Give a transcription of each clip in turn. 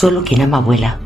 Solo quien ama vuela,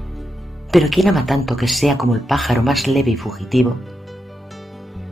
pero quien ama tanto que sea como el pájaro más leve y fugitivo,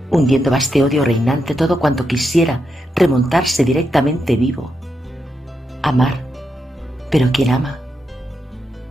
hundiendo este odio reinante todo cuanto quisiera remontarse directamente vivo. Amar, pero quien ama.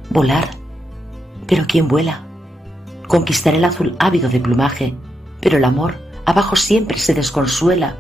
Volar, pero quien vuela. Conquistar el azul ávido de plumaje, pero el amor abajo siempre se desconsuela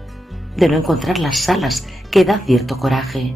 de no encontrar las alas que da cierto coraje.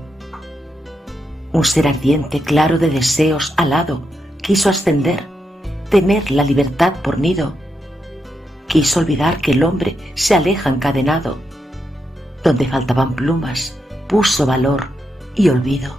Un ser ardiente, claro de deseos, alado, quiso ascender, tener la libertad por nido. Quiso olvidar que el hombre se aleja encadenado. Donde faltaban plumas, puso valor y olvido.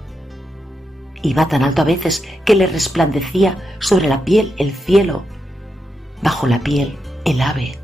Iba tan alto a veces que le resplandecía sobre la piel el cielo, bajo la piel el ave.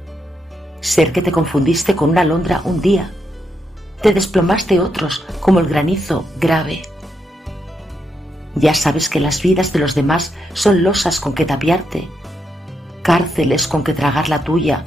Ser que te confundiste con una alondra un día, te desplomaste otros como el granizo grave. Ya sabes que las vidas de los demás son losas con que tapiarte, cárceles con que tragar la tuya.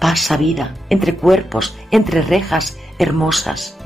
Pasa vida entre cuerpos, entre rejas hermosas.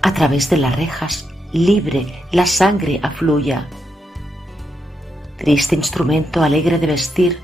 A través de las rejas, libre, la sangre afluya. Triste instrumento alegre de vestir,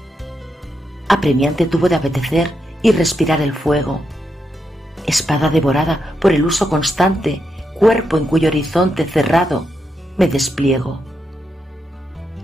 apremiante tuvo de apetecer y respirar el fuego. Espada devorada por el uso constante, cuerpo en cuyo horizonte cerrado me despliego.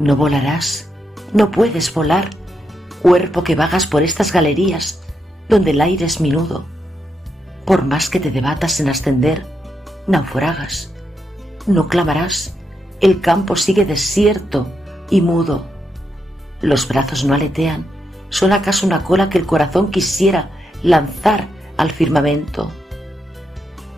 No volarás, no puedes volar, cuerpo que vagas por estas galerías donde el aire es minudo. Por más que te debatas en ascender, naufragas, no clamarás, el campo sigue desierto y mudo. Los brazos no aletean, son acaso una cola que el corazón quisiera lanzar al firmamento.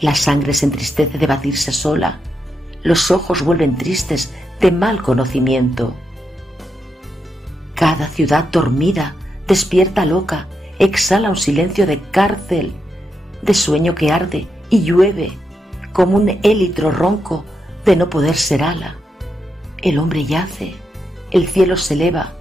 La sangre se entristece de batirse sola, los ojos vuelven tristes de mal conocimiento. Cada ciudad dormida, despierta loca, exhala un silencio de cárcel, de sueño que arde y llueve como un élitro ronco de no poder ser ala. El hombre yace, el cielo se eleva,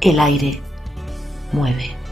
el aire mueve.